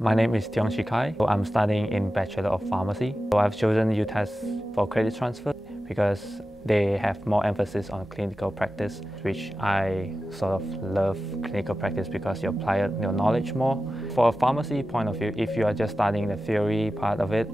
My name is Tiong Chi Kai. I'm studying in Bachelor of Pharmacy. So I've chosen UTAS for credit transfer because they have more emphasis on clinical practice, which I sort of love clinical practice because you apply your knowledge more. For a pharmacy point of view, if you are just studying the theory part of it,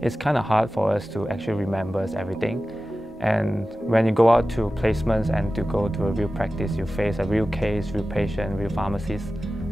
it's kind of hard for us to actually remember everything. And when you go out to placements and to go to a real practice, you face a real case, real patient, real pharmacist,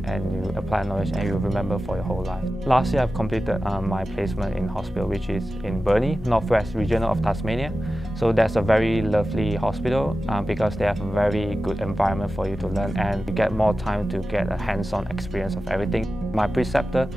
and you apply knowledge and you remember for your whole life. Last year I've completed um, my placement in hospital which is in Burnie, Northwest Regional of Tasmania. So that's a very lovely hospital um, because they have a very good environment for you to learn and you get more time to get a hands-on experience of everything. My preceptor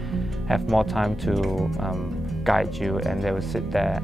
have more time to um, guide you and they will sit there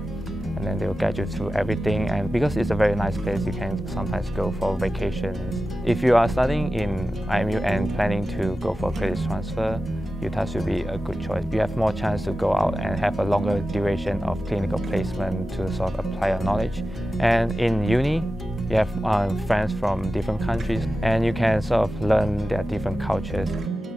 and then they'll guide you through everything and because it's a very nice place you can sometimes go for vacations. If you are studying in IMU and planning to go for credit transfer, UTAS will be a good choice. You have more chance to go out and have a longer duration of clinical placement to sort of apply your knowledge. And in uni, you have um, friends from different countries and you can sort of learn their different cultures.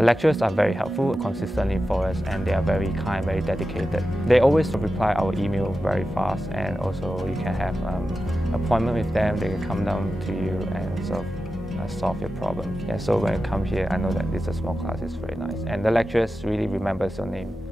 The lecturers are very helpful consistently for us and they are very kind, very dedicated. They always reply our email very fast and also you can have um, appointment with them, they can come down to you and sort of uh, solve your problem. Yeah, so when you come here, I know that this is a small class, it's very nice. And the lecturers really remembers your name.